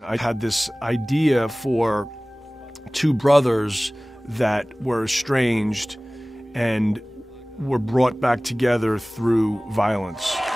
I had this idea for two brothers that were estranged and were brought back together through violence. When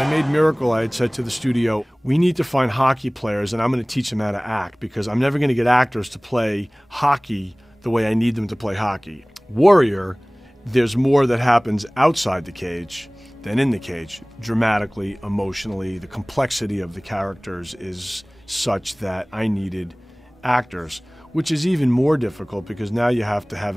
I made Miracle, I had said to the studio, we need to find hockey players and I'm going to teach them how to act because I'm never going to get actors to play hockey the way I need them to play hockey. Warrior, there's more that happens outside the cage than in the cage. Dramatically, emotionally, the complexity of the characters is such that I needed actors, which is even more difficult because now you have to have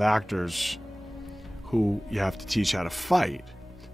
actors who you have to teach how to fight.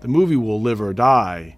The movie will live or die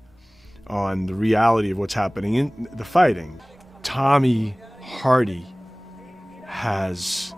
on the reality of what's happening in the fighting. Tommy Hardy has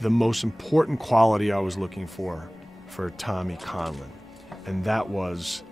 the most important quality I was looking for for Tommy Conlon, and that was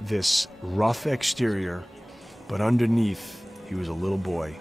this rough exterior, but underneath he was a little boy.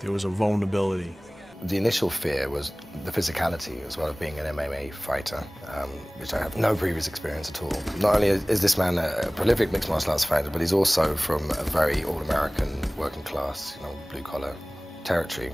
There was a vulnerability. The initial fear was the physicality as well of being an MMA fighter, um, which I have no previous experience at all. Not only is this man a prolific mixed martial arts fighter, but he's also from a very all-American working class, you know, blue-collar territory.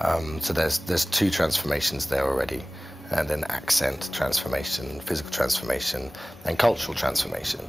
Um, so there's there's two transformations there already, and then accent transformation, physical transformation, and cultural transformation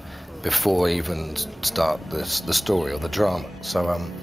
before even start the the story or the drama. So um,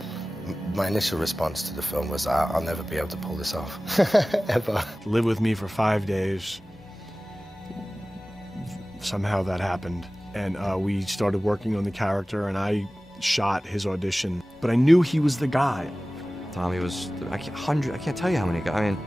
my initial response to the film was, I'll never be able to pull this off, ever. Live with me for five days. Somehow that happened, and uh, we started working on the character, and I shot his audition. But I knew he was the guy. Tommy was I can't, hundred. I can't tell you how many guys. I mean,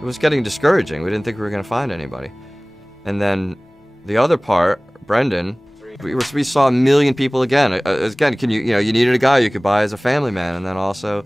it was getting discouraging. We didn't think we were going to find anybody. And then the other part, Brendan, we, we saw a million people again. Uh, again, can you you know you needed a guy you could buy as a family man, and then also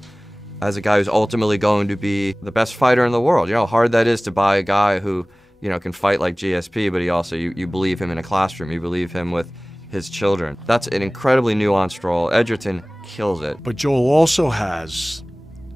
as a guy who's ultimately going to be the best fighter in the world. You know how hard that is to buy a guy who you know can fight like GSP, but he also you, you believe him in a classroom. You believe him with his children. That's an incredibly nuanced role. Edgerton kills it. But Joel also has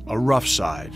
a rough side.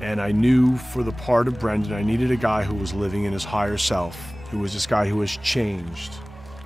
And I knew for the part of Brendan, I needed a guy who was living in his higher self, who was this guy who has changed,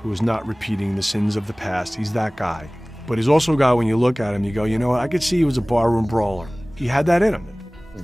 who was not repeating the sins of the past. He's that guy. But he's also a guy, when you look at him, you go, you know I could see he was a barroom brawler. He had that in him.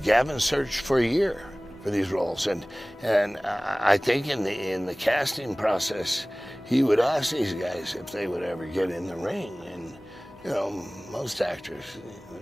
Gavin searched for a year for these roles, and and I think in the in the casting process, he would ask these guys if they would ever get in the ring, and you know, most actors,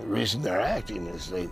the reason they're acting is they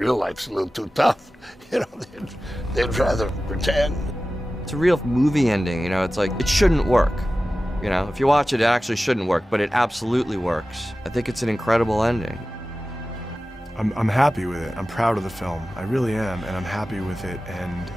real life's a little too tough. You know, they'd, they'd rather pretend. It's a real movie ending, you know, it's like, it shouldn't work. You know, if you watch it, it actually shouldn't work, but it absolutely works. I think it's an incredible ending. I'm, I'm happy with it. I'm proud of the film. I really am, and I'm happy with it. And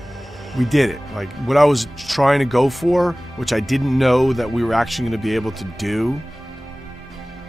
we did it. Like what I was trying to go for, which I didn't know that we were actually going to be able to do,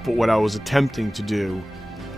but what I was attempting to do,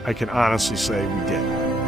I can honestly say we did.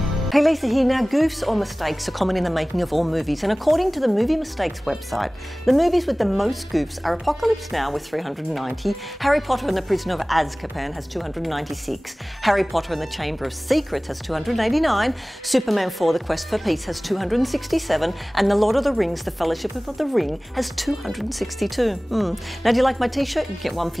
Hey Lisa here. Now, goofs or mistakes are common in the making of all movies, and according to the Movie Mistakes website, the movies with the most goofs are Apocalypse Now with 390, Harry Potter and the Prisoner of Azkaban has 296, Harry Potter and the Chamber of Secrets has 289, Superman 4 The Quest for Peace has 267, and The Lord of the Rings The Fellowship of the Ring has 262. Hmm. Now, do you like my t shirt? You can get one for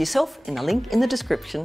yourself in the link in the description.